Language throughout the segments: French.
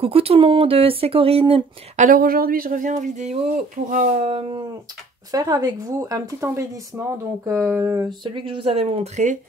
Coucou tout le monde, c'est Corinne. Alors aujourd'hui je reviens en vidéo pour euh, faire avec vous un petit embellissement. Donc euh, celui que je vous avais montré,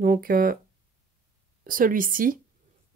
donc euh, celui-ci.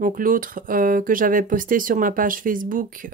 Donc l'autre que j'avais posté sur ma page Facebook,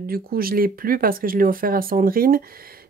du coup je l'ai plus parce que je l'ai offert à Sandrine.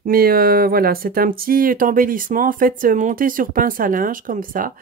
Mais voilà, c'est un petit embellissement en fait monté sur pince à linge comme ça.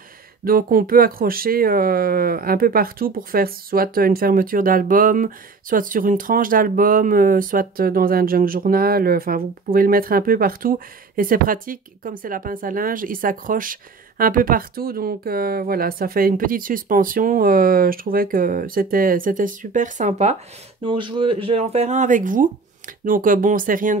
Donc on peut accrocher euh, un peu partout pour faire soit une fermeture d'album, soit sur une tranche d'album, euh, soit dans un junk journal. Enfin, vous pouvez le mettre un peu partout et c'est pratique. Comme c'est la pince à linge, il s'accroche un peu partout. Donc euh, voilà, ça fait une petite suspension. je trouvais que c'était super sympa. Donc je, je, vais en faire un avec vous. Donc bon, c'est rien de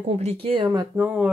compliqué hein, maintenant.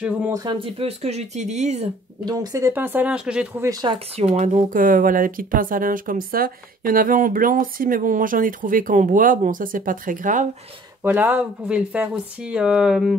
Je vais vous montrer un petit peu ce que j'utilise. Donc, c'est des pinces à linge que j'ai trouvé chez Action. Hein. Donc, euh, voilà, les petites pinces à linge comme ça. Il y en avait en blanc aussi, mais bon, moi, j'en ai trouvé qu'en bois. Bon, ça, c'est pas très grave. Voilà, vous pouvez le faire aussi. Euh,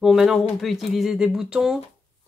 bon, maintenant, on peut utiliser des boutons.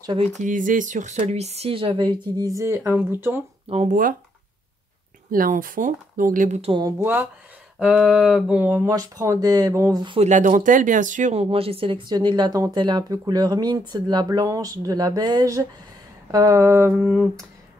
J'avais utilisé sur celui-ci, j'avais utilisé un bouton en bois. Là, en fond. Donc, les boutons en bois. Euh, bon, moi je prends des... Bon, il vous faut de la dentelle, bien sûr. Moi j'ai sélectionné de la dentelle un peu couleur mint, de la blanche, de la beige. Euh,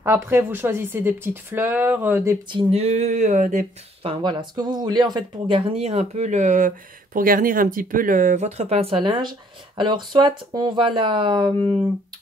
après, vous choisissez des petites fleurs, euh, des petits nœuds, des... Enfin, voilà, ce que vous voulez, en fait, pour garnir un peu le... Pour garnir un petit peu le... votre pince à linge. Alors, soit on va la...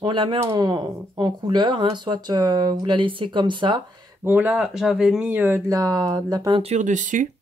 On la met en, en couleur, hein, soit vous la laissez comme ça. Bon, là, j'avais mis de la peinture dessus.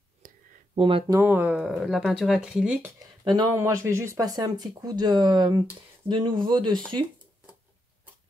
Bon, maintenant, euh, la peinture acrylique. Maintenant, moi, je vais juste passer un petit coup de, de nouveau dessus.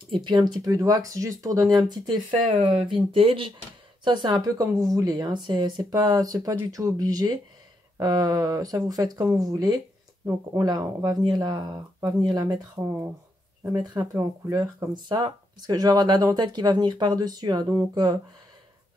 Et puis un petit peu de wax, juste pour donner un petit effet euh, vintage. Ça, c'est un peu comme vous voulez. Hein. C'est pas, pas du tout obligé. Euh, ça, vous faites comme vous voulez. Donc, on, la, on, va, venir la, va venir la mettre en... La mettre un peu en couleur comme ça. Parce que je vais avoir de la dentelle qui va venir par-dessus. Hein. donc,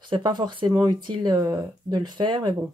c'est pas forcément utile de le faire. Mais bon,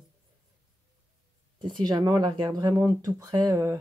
si jamais on la regarde vraiment de tout près, euh,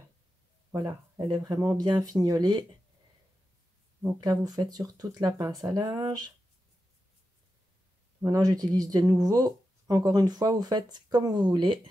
voilà, elle est vraiment bien fignolée. Donc là, vous faites sur toute la pince à linge. Maintenant, j'utilise de nouveau. Encore une fois, vous faites comme vous voulez.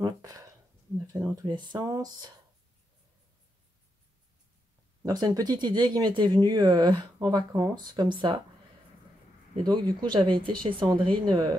Hop, on a fait dans tous les sens. Alors, c'est une petite idée qui m'était venue euh, en vacances, comme ça. Et donc, du coup, j'avais été chez Sandrine euh,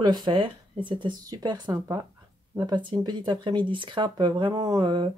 le faire. Et c'était super sympa. On a passé une petite après-midi scrap euh, vraiment, euh,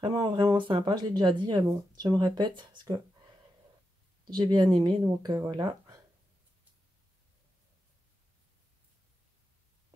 vraiment, vraiment sympa. Je l'ai déjà dit, mais bon, je me répète parce que j'ai bien aimé. Donc euh, voilà.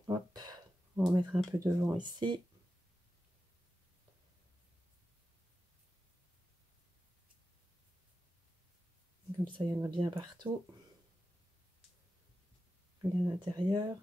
Hop, on va mettre un peu devant ici. Comme ça, il y en a bien partout l'intérieur.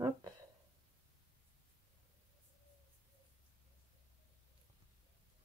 Hop.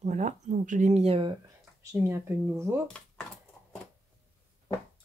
Voilà, donc je l'ai mis, euh, mis un peu de nouveau.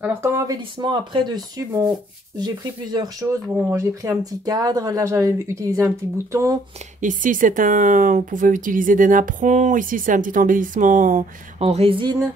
Alors comme embellissement après dessus, bon, j'ai pris plusieurs choses. Bon, j'ai pris un petit cadre. Là, j'avais utilisé un petit bouton. Ici, c'est un, vous pouvez utiliser des napperons. Ici, c'est un petit embellissement en, résine.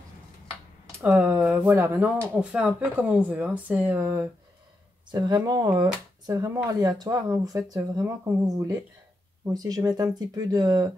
Euh, voilà, maintenant, on fait un peu comme on veut. Hein. Euh, c'est vraiment, euh, vraiment aléatoire. Hein. Vous faites vraiment comme vous voulez. Ici, je vais mettre un petit peu de,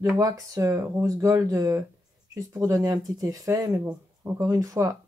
de wax rose gold juste pour donner un petit effet. Mais bon, encore une fois,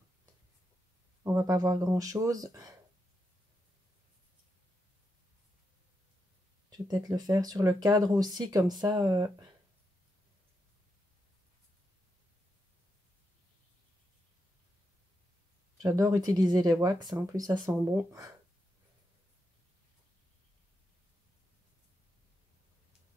on va pas voir grand chose. Je vais peut-être le faire sur le cadre aussi, comme ça. Euh. J'adore utiliser les wax, en plus ça sent bon.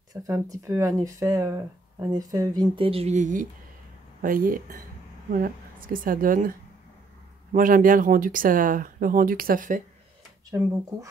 Ça fait un petit peu un effet, euh, un effet vintage vieilli. Voyez, voilà ce que ça donne. Moi, j'aime bien le rendu que ça, le rendu que ça fait. J'aime beaucoup.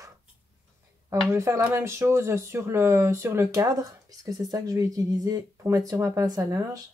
Alors, je vais faire la même chose sur le, sur le cadre, puisque c'est ça que je vais utiliser pour mettre sur ma pince à linge.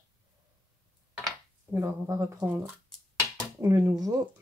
Alors, on va reprendre le nouveau.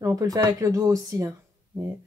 on peut le faire avec le doigt aussi, hein, mais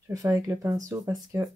je le faire avec le pinceau parce que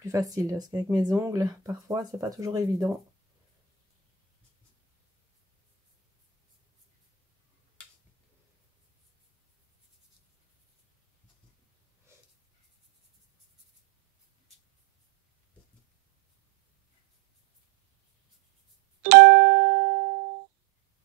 plus facile parce qu'avec mes ongles, parfois, c'est pas toujours évident.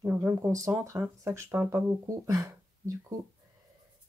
Je me concentre, hein, c'est ça que je parle pas beaucoup. du coup,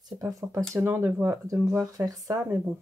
c'est pas fort passionnant de, de me voir faire ça, mais bon.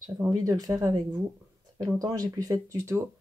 J'avais envie de le faire avec vous. Ça fait longtemps que j'ai plus fait de tuto.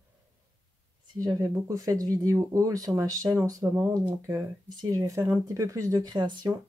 Si j'avais beaucoup fait de vidéos haul sur ma chaîne en ce moment, donc euh, ici je vais faire un petit peu plus de création.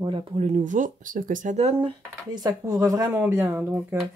Voilà pour le nouveau, ce que ça donne. Et ça couvre vraiment bien. Donc, euh,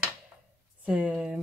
c'est...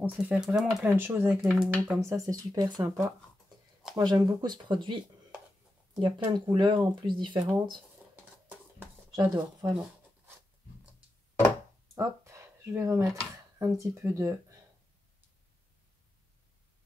On sait faire vraiment plein de choses avec les nouveaux comme ça. C'est super sympa. Moi, j'aime beaucoup ce produit. Il y a plein de couleurs en plus différentes. J'adore, vraiment. Hop, je vais remettre un petit peu de...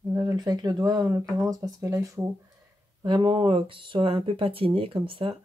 Là, je le fais avec le doigt en l'occurrence parce que là, il faut vraiment euh, que ce soit un peu patiné comme ça.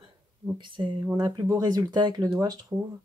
Donc on a plus beau résultat avec le doigt, je trouve.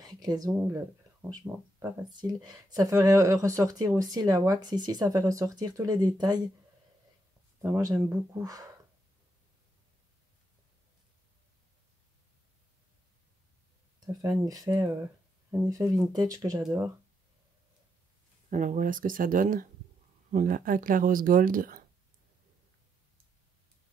Avec les ongles, franchement, pas facile. Ça ferait ressortir aussi la wax ici, ça fait ressortir tous les détails. moi, j'aime beaucoup. Ça fait un effet, euh, un effet vintage que j'adore. Alors voilà ce que ça donne. Voilà, avec la rose gold.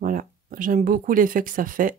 Voilà, j'aime beaucoup l'effet que ça fait.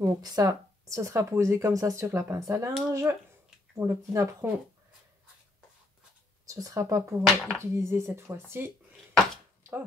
Donc ça, ce sera posé comme ça sur la pince à linge. Bon, le petit napperon, ce sera pas pour utiliser cette fois-ci. Oh,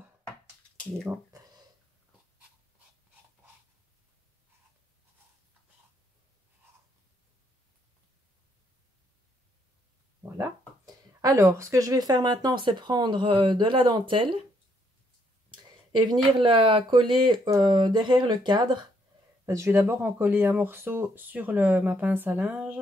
Voilà. Alors, ce que je vais faire maintenant, c'est prendre euh, de la dentelle et venir la coller euh, derrière le cadre. Je vais d'abord en coller un morceau sur ma pince à linge.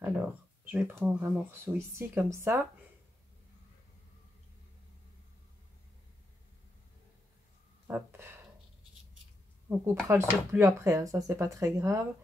Alors, je vais prendre un morceau ici, comme ça. On coupera le surplus après, hein, ça c'est pas très grave.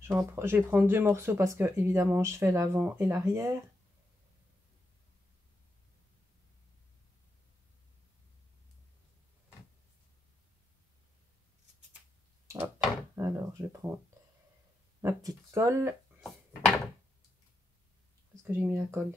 Je vais prendre deux morceaux parce que évidemment je fais l'avant et l'arrière. Alors je prends ma petite colle. Parce que j'ai mis la colle.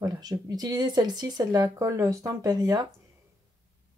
Voilà, je vais utiliser celle-ci, c'est de la colle Stamperia.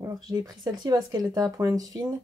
Alors j'ai pris celle-ci parce qu'elle était à pointe fine.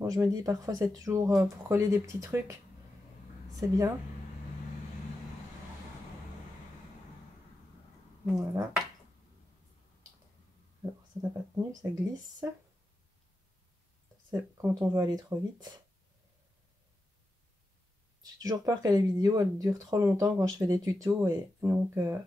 Bon, je me dis parfois c'est toujours euh, pour coller des petits trucs. C'est bien. Voilà. Alors ça n'a pas tenu, ça glisse quand on veut aller trop vite. J'ai toujours peur que les vidéos elles durent trop longtemps quand je fais des tutos et donc euh,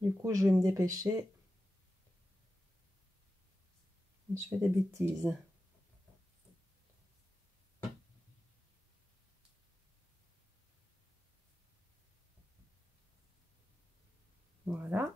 du coup je vais me dépêcher. Je fais des bêtises. Voilà.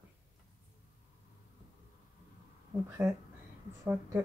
Après, une fois que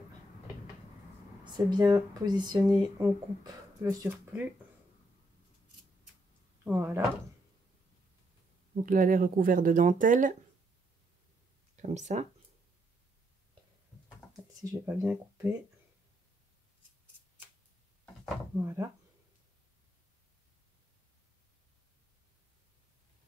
c'est bien positionné, on coupe le surplus. Voilà. Donc là, elle est recouverte de dentelle. Comme ça. Si je n'ai pas bien coupé. Voilà.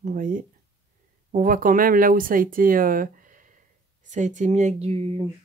Vous voyez? On voit quand même là où ça a été, euh, ça a été mis avec du,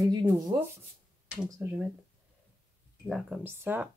du nouveau. Donc ça, je vais mettre là comme ça.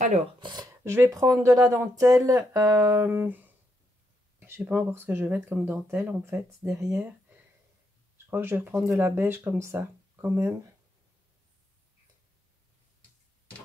Alors, je vais prendre de la dentelle. Euh, je sais pas encore ce que je vais mettre comme dentelle en fait derrière. Je crois que je vais reprendre de la beige comme ça quand même.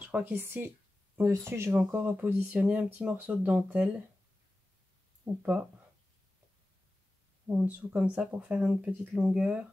Je crois qu'ici, dessus, je vais encore repositionner un petit morceau de dentelle. Ou pas en dessous comme ça pour faire une petite longueur.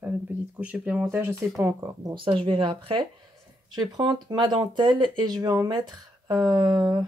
Faire une petite couche supplémentaire, je sais pas encore. Bon, ça je verrai après. je vais prendre ma dentelle et je vais en mettre euh,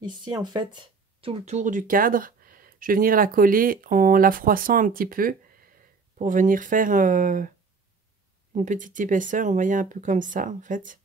ici en fait tout le tour du cadre. Je vais venir la coller en la froissant un petit peu pour venir faire euh, une petite épaisseur, vous voyez un peu comme ça en fait.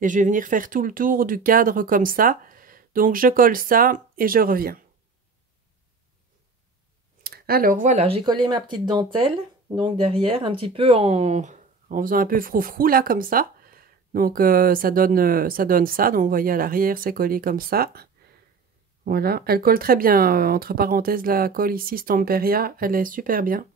Et je vais venir faire tout le tour du cadre comme ça. Donc je colle ça et je reviens. Alors voilà, j'ai collé ma petite dentelle, donc derrière, un petit peu en, faisant un peu froufrou là comme ça. Donc euh, ça donne euh, ça donne ça. Donc vous voyez à l'arrière, c'est collé comme ça. Voilà, elle colle très bien. Euh, entre parenthèses, la colle ici Stamperia, elle est super bien.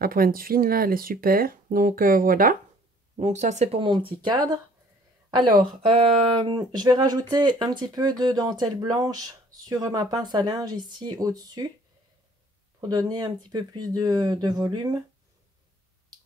À pointe fine là, elle est super. Donc voilà. Donc ça c'est pour mon petit cadre. Alors, je vais rajouter un petit peu de dentelle blanche sur ma pince à linge ici au-dessus pour donner un petit peu plus de, volume.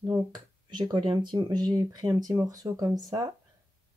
Donc j'ai collé un petit j'ai pris un petit morceau comme ça.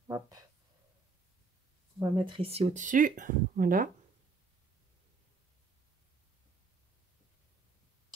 Hop. On va mettre ici au dessus voilà.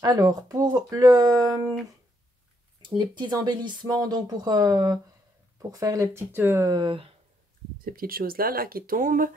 Alors pour le les petits embellissements donc pour euh, pour faire les petites euh, ces petites choses là là qui tombent.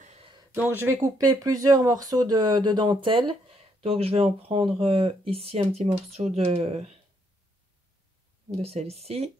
Donc je vais couper plusieurs morceaux de dentelle donc je vais en prendre euh, ici un petit morceau de celle-ci.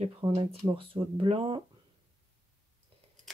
Je vais prendre un petit morceau de blanc.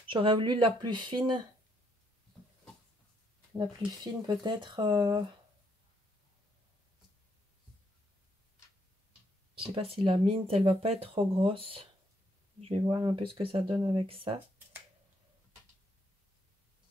J'aurais voulu la plus fine. La plus fine peut-être. Euh, je sais pas si la mine, elle va pas être trop grosse. Je vais voir un peu ce que ça donne avec ça.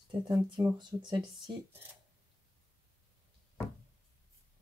Peut-être un petit morceau de celle-ci.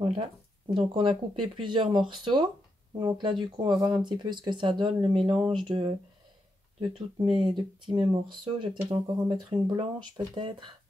Voilà. Donc on a coupé plusieurs morceaux. Donc là du coup on va voir un petit peu ce que ça donne le mélange de, de mes de petits mes morceaux. Je vais peut-être encore en mettre une blanche peut-être.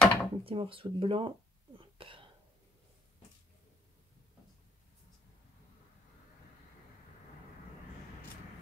Un petit morceau de blanc.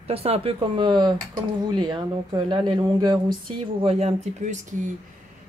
Ça c'est un peu comme, euh, comme vous voulez. Hein. Donc euh, là les longueurs aussi, vous voyez un petit peu ce qui,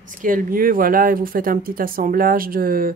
ce qui est le mieux. Voilà, et vous faites un petit assemblage de,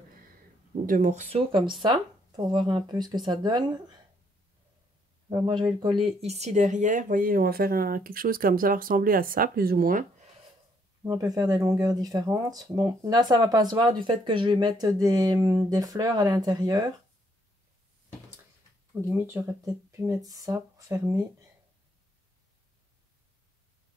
de morceaux comme ça pour voir un peu ce que ça donne. Alors moi, je vais le coller ici derrière. Vous voyez, on va faire un, quelque chose comme ça, va ressembler à ça, plus ou moins. On peut faire des longueurs différentes. Bon, là, ça va pas se voir du fait que je vais mettre des, des fleurs à l'intérieur. Ou limite, j'aurais peut-être pu mettre ça pour fermer.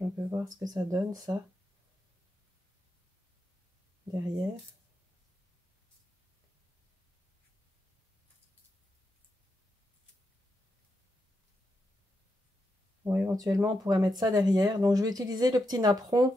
On peut voir ce que ça donne, ça. Derrière. Éventuellement, on pourrait mettre ça derrière. Donc, je vais utiliser le petit napperon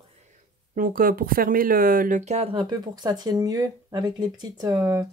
donc, euh, pour fermer le, cadre un peu pour que ça tienne mieux avec les petites... Euh,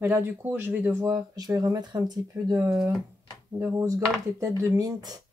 mais là, du coup, je vais devoir... Je vais remettre un petit peu de, de rose gold et peut-être de mint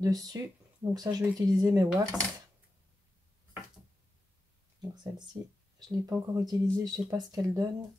dessus. Donc ça, je vais utiliser mes wax. Donc celle-ci, je ne l'ai pas encore utilisée. Je ne sais pas ce qu'elle donne.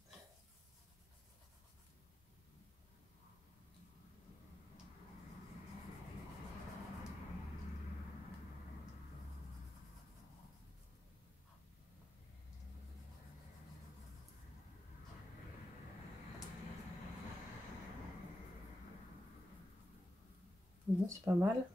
C'est pas mal.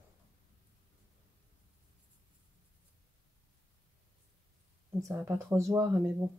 ça va pas trop se voir, mais bon.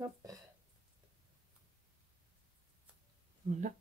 Hop. Voilà,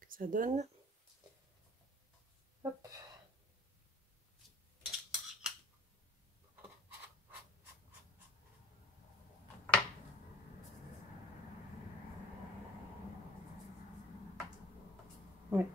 que ça donne. Hop.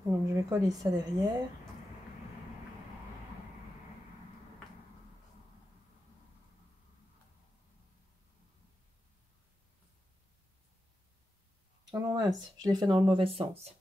Donc je vais coller ça derrière. Oh non mince, je l'ai fait dans le mauvais sens.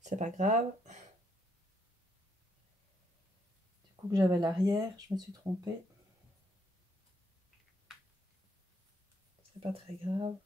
C'est pas grave. Du coup que j'avais l'arrière, je me suis trompée. C'est pas très grave.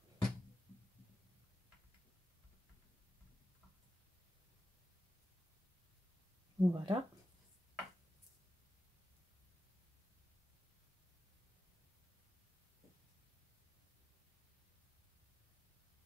Voilà.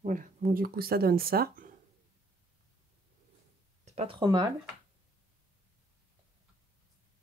Voilà, donc du coup ça donne ça. C'est pas trop mal.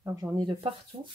Alors j'en ai de partout.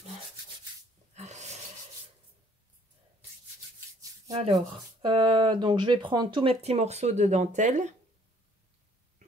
Alors, euh, donc je vais prendre tous mes petits morceaux de dentelle.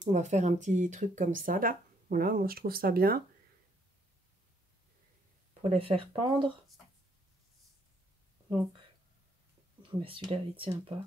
On va faire un petit truc comme ça là. Voilà, moi je trouve ça bien. Pour les faire pendre. Donc, mais celui-là il tient pas.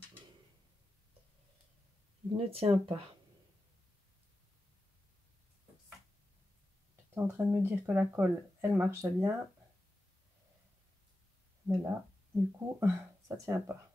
Il ne tient pas. J'étais en train de me dire que la colle, elle marchait bien. Mais là, du coup, ça tient pas.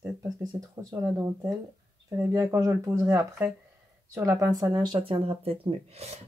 Peut-être parce que c'est trop sur la dentelle. Verrai bien quand je le poserai après. Sur la pince à linge, ça tiendra peut-être mieux.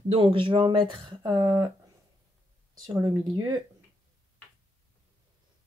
Donc, je vais en mettre euh, sur le milieu.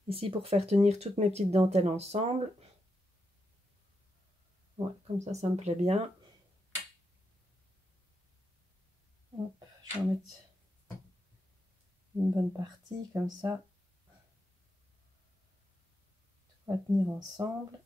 Ici, pour faire tenir toutes mes petites dentelles ensemble. Comme ça, ça me plaît bien. je vais en mettre une bonne partie, comme ça. Tout va tenir ensemble.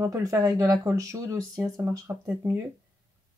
On peut le faire avec de la colle chaude aussi, hein, ça marchera peut-être mieux.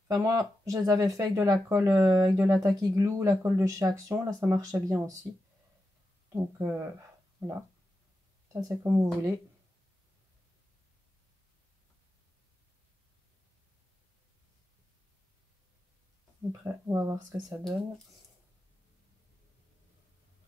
Enfin moi, je les avais fait avec de la colle, euh, avec de la Taki Glue, la colle de chez Action, là ça marchait bien aussi. Donc euh, voilà, ça c'est comme vous voulez. Après, on va voir ce que ça donne.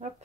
Hop.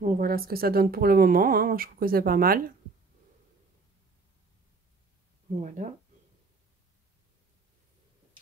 Voilà ce que ça donne pour le moment. Hein. Je trouve que c'est pas mal. Voilà.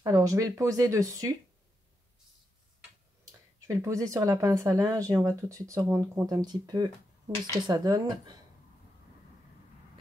Alors, je vais le poser dessus. Je vais le poser sur la pince à linge et on va tout de suite se rendre compte un petit peu de ce que ça donne.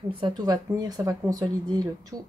Comme ça, tout va tenir, ça va consolider le tout.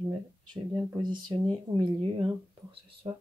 Je, vais bien le positionner au milieu hein, pour que ce soit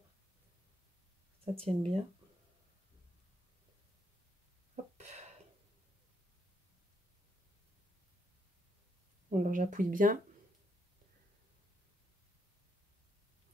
ça tienne bien. Alors j'appuie bien.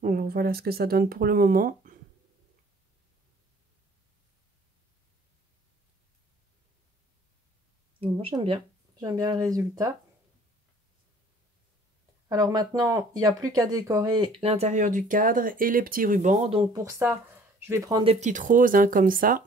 Alors voilà ce que ça donne pour le moment. Moi j'aime bien, j'aime bien le résultat. Alors maintenant, il n'y a plus qu'à décorer l'intérieur du cadre et les petits rubans. Donc pour ça, je vais prendre des petites roses hein, comme ça.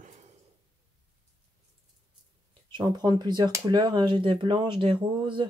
Je vais en prendre plusieurs couleurs. Hein. J'ai des blanches, des roses,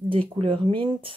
des couleurs mint.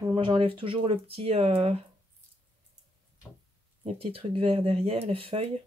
moi, j'enlève toujours le petit, euh, les petits trucs verts derrière, les feuilles.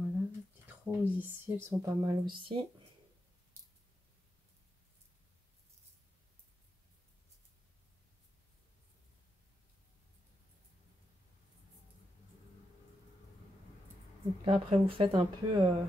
Voilà, les petites roses ici, elles sont pas mal aussi. Donc là, après, vous faites un peu, euh,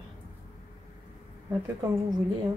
un peu comme vous voulez. Hein.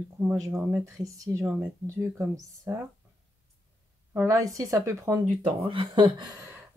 Du coup, moi, je vais en mettre ici, je vais en mettre deux comme ça. Alors là, ici, ça peut prendre du temps. Hein.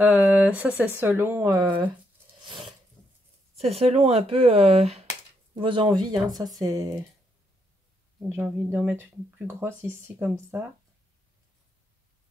Euh, ça, c'est selon... Euh, c'est selon un peu euh, vos envies. Hein. Ça, c'est... J'ai envie d'en mettre une plus grosse ici, comme ça.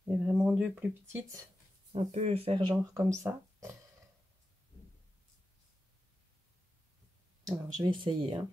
Et vraiment deux plus petites. Un peu faire genre comme ça. Alors, je vais essayer. Hein.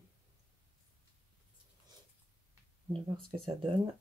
On va voir ce que ça donne.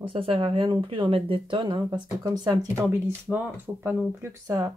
Bon, ça sert à rien non plus d'en mettre des tonnes, hein, parce que comme c'est un petit embellissement, il ne faut pas non plus que ça,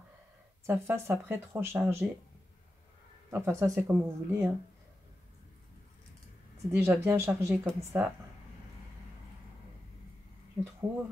ça fasse après trop chargé. Enfin, ça, c'est comme vous voulez. Hein. C'est déjà bien chargé comme ça. Je trouve.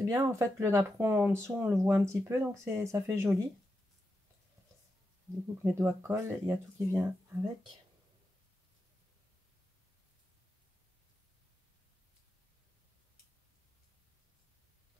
C'est bien, en fait, le napperon en dessous, on le voit un petit peu, donc ça fait joli. Du coup, que mes doigts collent, il y a tout qui vient avec.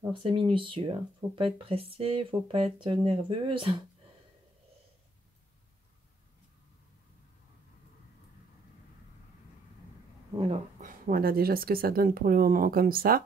Alors c'est minutieux, hein. faut pas être pressé, faut pas être nerveuse. Alors, voilà déjà ce que ça donne pour le moment comme ça.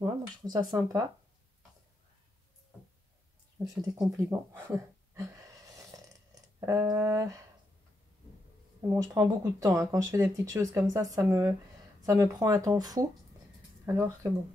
Moi je trouve ça sympa. Je me fais des compliments. Euh, bon, je prends beaucoup de temps. Hein. Quand je fais des petites choses comme ça, ça me, ça me prend un temps fou. Alors que bon.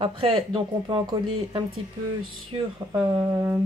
Après, donc on peut en coller un petit peu sur, euh,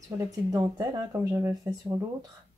sur les petites dentelles, hein, comme j'avais fait sur l'autre.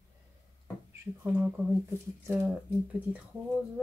Je vais prendre encore une petite, euh, une petite rose.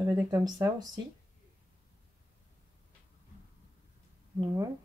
J'avais des comme ça aussi. Ouais.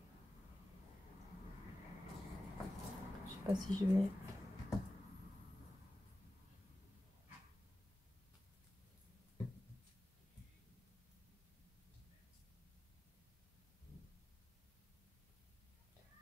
Je sais pas si je vais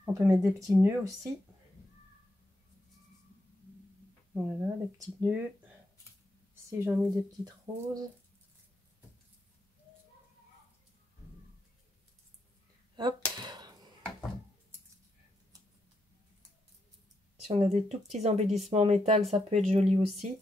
On peut mettre des petits nœuds aussi. Voilà, les petits nœuds. Ici, j'en ai des petites roses. Si on a des tout petits embellissements en métal, ça peut être joli aussi.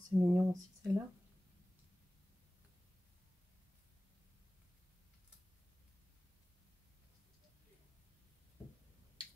c'est mignon aussi celle-là.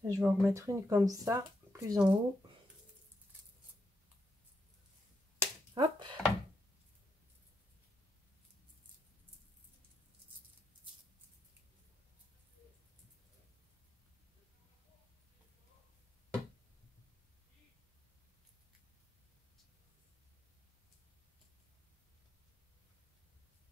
Je vais en remettre une comme ça, plus en haut. Hop.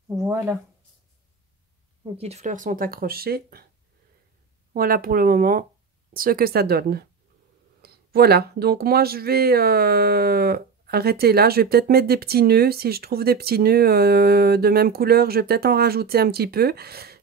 Voilà. Les petites fleurs sont accrochées. Voilà pour le moment ce que ça donne. Voilà, donc moi je vais euh, arrêter là. Je vais peut-être mettre des petits nœuds. Si je trouve des petits nœuds euh, de même couleur, je vais peut-être en rajouter un petit peu.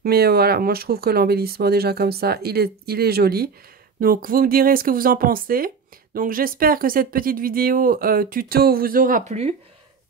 Mais euh, voilà, moi je trouve que l'embellissement déjà comme ça, il est, il est joli. Donc vous me direz ce que vous en pensez. Donc j'espère que cette petite vidéo tuto vous aura plu.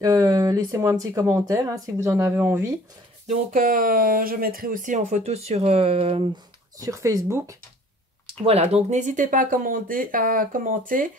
Euh, laissez-moi un petit commentaire hein, si vous en avez envie. Donc, euh, je mettrai aussi en photo sur, euh, sur Facebook. Voilà, donc n'hésitez pas à commenter.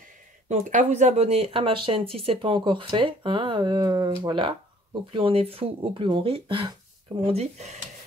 Donc, à vous abonner à ma chaîne si ce n'est pas encore fait. Hein, voilà, au plus on est fou, au plus on rit, comme on dit.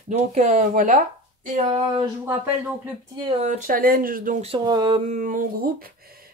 Donc, voilà. Et je vous rappelle donc le petit challenge donc sur mon groupe.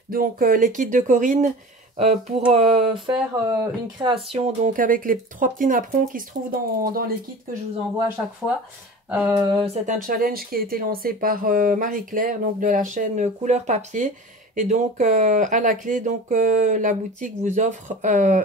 Donc, les kits de Corinne. Euh, pour euh, faire euh, une création avec les trois petits napperons qui se trouvent dans, dans les kits que je vous envoie à chaque fois. c'est un challenge qui a été lancé par Marie-Claire, donc de la chaîne Couleur Papier. Et donc, à la clé, donc la boutique vous offre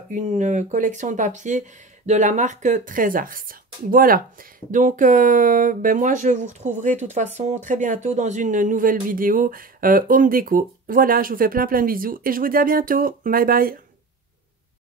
une collection de papier de la marque Trésars. Voilà, donc euh, ben moi je vous retrouverai de toute façon très bientôt dans une nouvelle vidéo euh, Home Déco. Voilà, je vous fais plein plein de bisous et je vous dis à bientôt. Bye bye